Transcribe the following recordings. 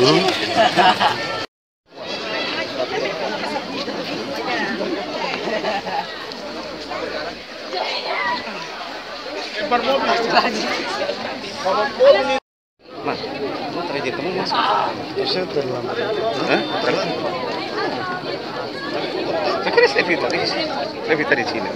Mas, lu terakhir kamu mas? Saya terlambat. Hah? Terlambat. Saya kira saya tadi, saya di sini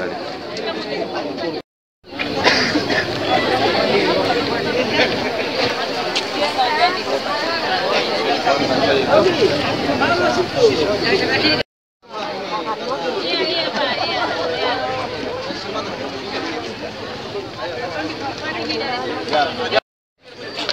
tadi.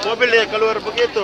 Mobil dia keluar begitu.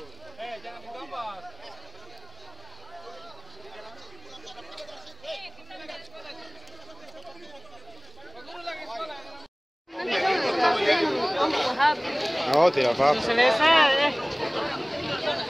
Oh, tidak apa-apa.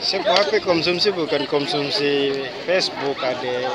Siapa HP konsumsi bukan konsumsi Facebook, adek.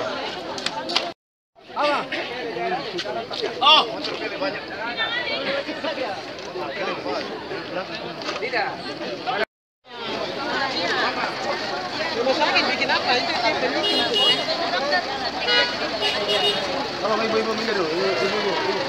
Tolong ibu-ibu minum dulu, ibu-ibu, ibu,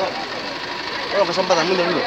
Oh, kesempatan minum dulu.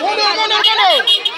Mundur, mundur, mundur.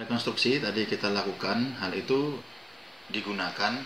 Rekonstruksi tadi kita lakukan, hal itu digunakan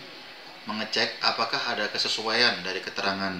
mengecek apakah ada kesesuaian dari keterangan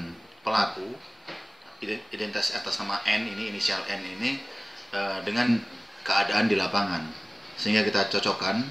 pelaku ident- identitas atas nama N ini inisial N ini eh, dengan keadaan di lapangan. Sehingga kita cocokkan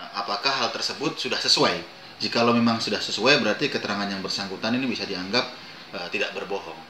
eh, apakah hal tersebut sudah sesuai. Jikalau memang sudah sesuai berarti keterangan yang bersangkutan ini bisa dianggap eh, tidak berbohong.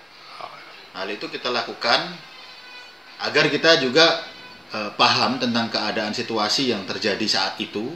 Hal itu kita lakukan agar kita juga eh, paham tentang keadaan situasi yang terjadi saat itu.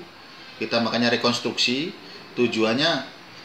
Kita makanya rekonstruksi. Tujuannya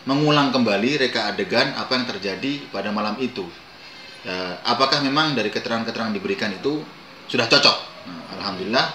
mengulang kembali reka adegan apa yang terjadi pada malam itu. Ya, apakah memang dari keterangan-keterangan diberikan itu sudah cocok? Nah, alhamdulillah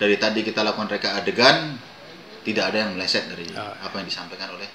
dari tadi kita lakukan reka adegan tidak ada yang meleset dari Ah. apa yang disampaikan oleh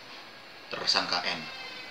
tersangka N.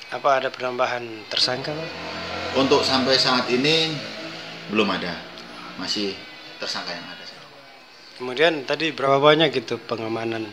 Apa ada penambahan tersangka, Pak? untuk sampai saat ini belum ada. Masih tersangka yang ada Kemudian tadi berapa banyak gitu pengamanan?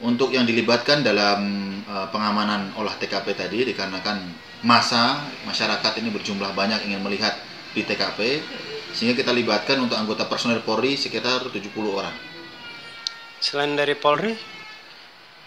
Untuk yang dilibatkan dalam eh, pengamanan olah TKP tadi dikarenakan masa masyarakat ini berjumlah banyak ingin melihat di TKP sehingga kita libatkan untuk anggota personel Polri sekitar 70 orang. Selain dari Polri,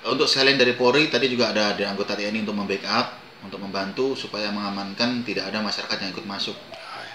Untuk selain dari Polri tadi juga ada ada anggota TNI untuk membackup untuk membantu supaya mengamankan tidak ada masyarakat yang ikut masuk.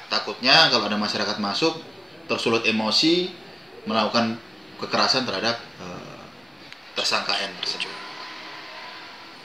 Takutnya kalau ada masyarakat masuk tersulut emosi melakukan kekerasan terhadap eh, tersangka N tersebut.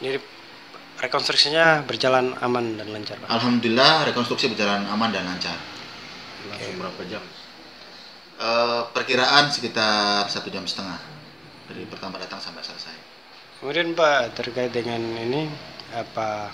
jadi rekonstruksinya berjalan aman dan lancar, Pak. Alhamdulillah rekonstruksi berjalan aman dan lancar. Langsung berapa jam? Eh, perkiraan sekitar satu jam setengah dari pertama datang sampai selesai. Kemudian Pak terkait dengan ini apa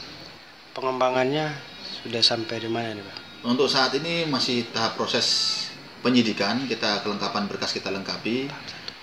pengembangannya sudah sampai di mana nih Pak? Untuk saat ini masih tahap proses penyidikan, kita kelengkapan berkas kita lengkapi.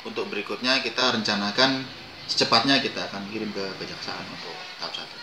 Untuk berikutnya kita rencanakan secepatnya kita akan kirim ke kejaksaan untuk tahap satu.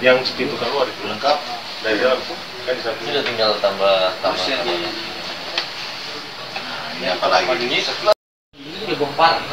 Yang pintu keluar itu lengkap dari dalam kan di. Sudah tinggal tambah tambah. Ini apalagi? Ini dibongkar.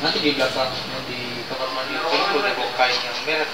Nanti di belakang di kamar mandi itu udah bawa kain yang merah.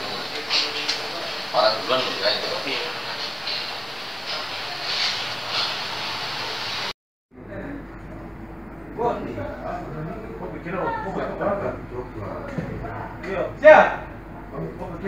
Orang duluan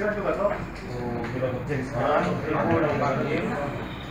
loh kayak itu. Iya.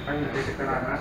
kami menjadi keterangan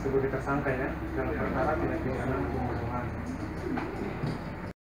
sebagai tersangka ya dalam perkara tindak pidana pembunuhan